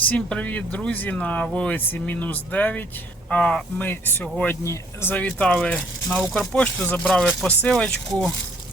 Всім привіт, друзі! На вулиці мінус 9. А ми сьогодні завітали на Укрпошту, забрали посилочку,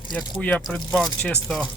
яку я придбав чисто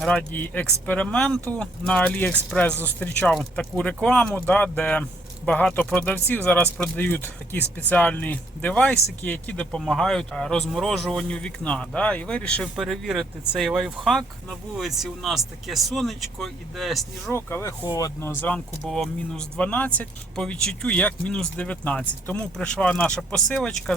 раді експерименту. На AliExpress зустрічав таку рекламу, да, де багато продавців зараз продають такі спеціальні девайсики, які допомагають розморожуванню вікна. Да, і вирішив перевірити цей лайфхак. На вулиці у нас таке сонечко, іде сніжок, але холодно. Зранку було мінус 12, по відчуттю як мінус 19. Тому прийшла наша посилочка.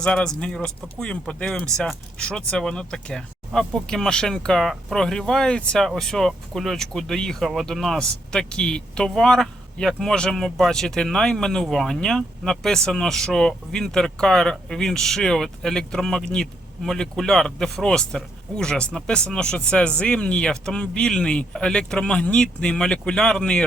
Зараз ми її розпакуємо, подивимося, що це воно таке. А поки машинка прогрівається, ось в кульочку доїхала до нас такий товар. Як можемо бачити, найменування. Написано, що Wintercar Windshield електромагніт молекуляр дефростер. Ужас. Написано, що це зимній автомобільний електромагнітний молекулярний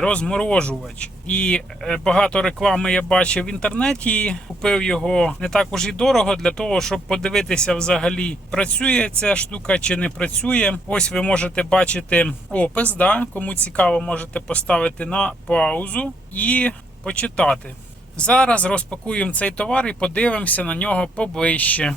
розморожувач. І е, багато реклами я бачив в інтернеті. Купив його не так уж і дорого для того, щоб подивитися взагалі, працює ця штука чи не працює. Ось ви можете бачити опис. Да? Кому цікаво, можете поставити на паузу і почитати. Зараз розпакуємо цей товар і подивимося на нього поближче.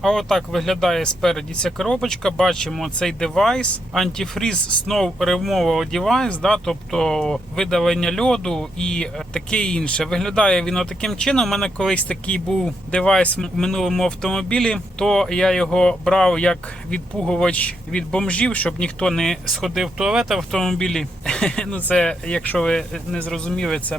А отак виглядає спереді ця коробочка. Бачимо цей девайс, антифріз Snow Removal Device, да, тобто видалення льоду і е, таке інше. Виглядає він таким чином. У мене колись такий був девайс в минулому автомобілі, то я його брав як відпугувач від бомжів, щоб ніхто не сходив в туалет автомобілі. Ну це, якщо ви не зрозуміли, це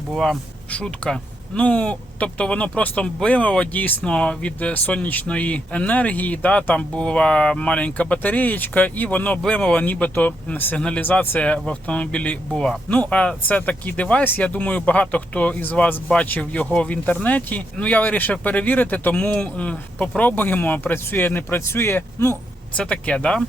була шутка. Ну, тобто воно просто вимило дійсно від сонячної енергії. Да, Там була маленька батареєчка, і воно вимило, нібито сигналізація в автомобілі була. Ну, а це такий девайс. Я думаю, багато хто із вас бачив його в інтернеті. Ну, я вирішив перевірити, тому е, попробуємо, працює, не працює. Ну, це таке, да?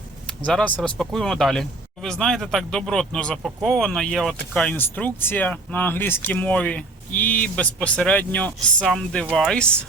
Зараз розпакуємо далі. Ви знаєте, так добротно запаковано. Є отака інструкція на англійській мові. І безпосередньо сам девайс.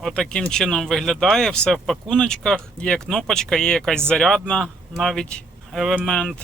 Отаким чином виглядає все в пакуночках. Є кнопочка, є якась зарядна навіть елемент.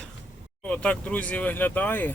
Отак, друзі, виглядає.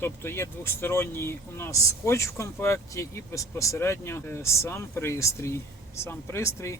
Тобто є двосторонній у нас скотч в комплекті і безпосередньо е, сам пристрій. Сам пристрій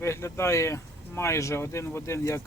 виглядає майже один в один як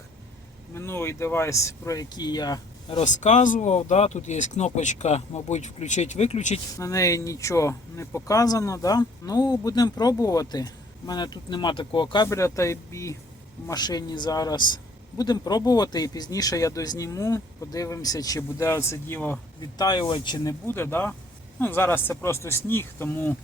минулий девайс, про який я розказував. Да? Тут є кнопочка, мабуть, включить-виключить. На неї нічого не показано. Да? Ну, будемо пробувати. У мене тут нема такого кабеля Type-B в машині зараз. Будемо пробувати і пізніше я дозніму, подивимося, чи буде це діло відтаювати, чи не буде. Да? Ну, Зараз це просто сніг, тому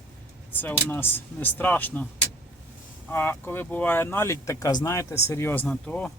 це у нас не страшно. А коли буває налідь така, знаєте, серйозна, то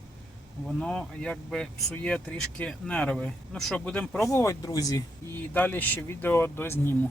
воно якби псує трішки нерви. Ну що, будемо пробувати, друзі, і далі ще відео дозніму.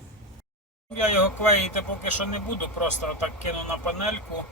Я його клеїти поки що не буду, просто так кину на панельку.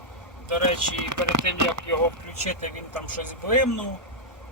До речі, перед тим як його включити, він там щось блимнув.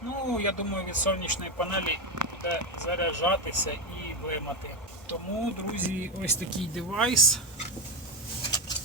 Ну, я думаю, від сонячної панелі буде заряджатися і блимати. Тому, друзі, ось такий девайс.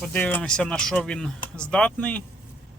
Подивимося, на що він здатний.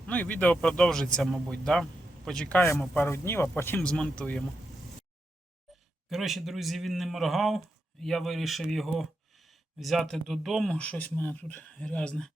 Ну і відео продовжиться, мабуть, да? Почекаємо пару днів, а потім змонтуємо. Коротше, друзі, він не моргав. Я вирішив його взяти додому. Щось в мене тут грязне.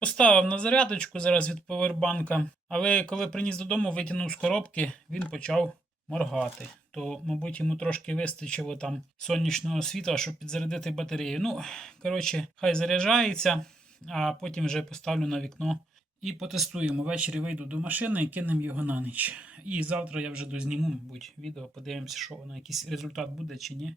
Поставив на зарядочку зараз від повербанка. Але коли приніс додому, витягнув з коробки, він почав моргати. То, мабуть, йому трошки вистачило там сонячного світла, щоб підзарядити батарею. Ну, коротше, хай заряджається, а потім вже поставлю на вікно і потестуємо. Ввечері вийду до машини і кинемо його на ніч. І завтра я вже дозніму, мабуть, відео, подивимося, що воно якийсь результат буде чи ні.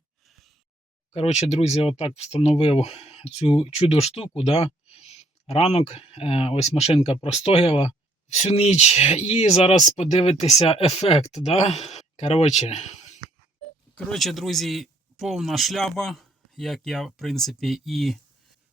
Коротше, друзі, отак встановив цю чудо штуку. Да? Ранок, е, ось машинка простояла всю ніч. І зараз подивитися ефект. Да? Коротше, Коротше, друзі, повна шляпа, як я, в принципі, і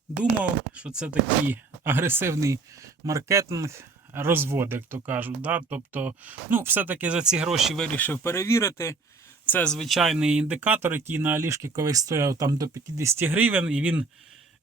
думав, що це такий агресивний маркетинг, розвод, як то кажуть. Да? Тобто, ну, все-таки за ці гроші вирішив перевірити. Це звичайний індикатор, який на Алішки стояв там до 50 гривень, і він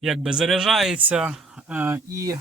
якби заряджається. Е, і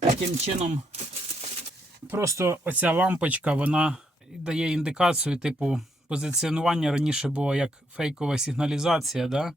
таким чином просто оця лампочка вона дає індикацію, типу, позиціонування раніше було як фейкова сигналізація. Да?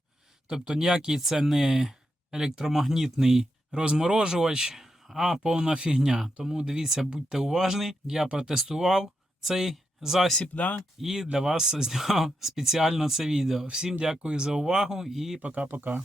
Тобто ніякий це не електромагнітний розморожувач, а повна фігня. Тому дивіться, будьте уважні. Я протестував цей засіб, да? і для вас зняв спеціально це відео. Всім дякую за увагу і пока-пока.